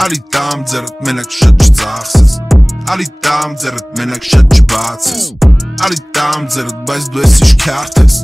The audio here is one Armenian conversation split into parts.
Արի տամ ձերդ մենակ շատ չծախսես Արի տամ ձերդ մենակ շատ չբացես Արի տամ ձերդ բայց դու ես իշ քարթես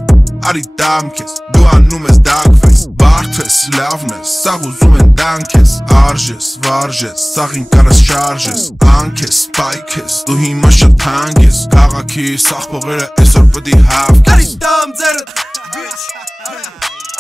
Արի տամ քեզ դու անում ես դակվես Բարթես լավն ես սաղ ուզում են դանքես Արժես վարժես սաղին կարաս շարժես Անքես պայքես դու հիմա շատ թանկ ես Քաղաքի սաղ փողերը այսօր պետք է հավքես Արի տամ ձերդ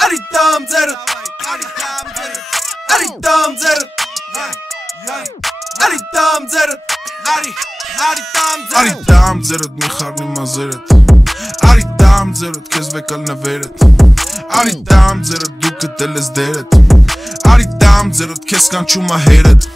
Արի տամ ձերդ Արի տամ ձերդ Արի տամ ձերդ Արի տամ ձերդ Արի Արի տամ Արի ձերդ տամ ձերդ մի խառնի մազերդ Արի տամ ձերդ քեզ վեկալ նվերդ Արի տամ ձերդ դու կտել ես դերդ Արի տամ ձերդ քեզ կանչում ա հերդ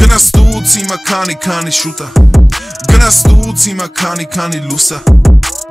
Գնաս տուց հիմա քանի քանի շուտա Գնաս տուց հիմա քանի քանի լուսա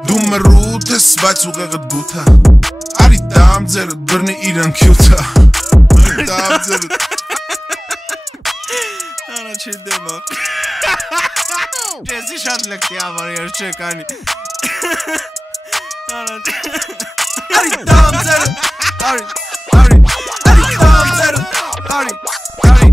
Դու մռութ ես բայց ուղեղդ բութա Արի տամ ձերդ բռնի իրան քյութա Արի տամ ձերդ Առաջին դեմը Ես շատ լկտի համար ես չեկանի Առաջ Արի տամ ձերդ Արի Արի Արի տամ ձերդ Արի Արի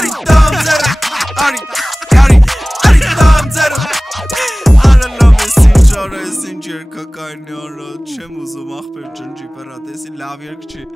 Արի տամ ձերդ Արի Արի Արի տամ ձերդ Արալով ես ինչ արա ես ինչ երկակայնի արա Չեմ ուզում ախպեր ջնջի պերա տեսի լավ երկ չի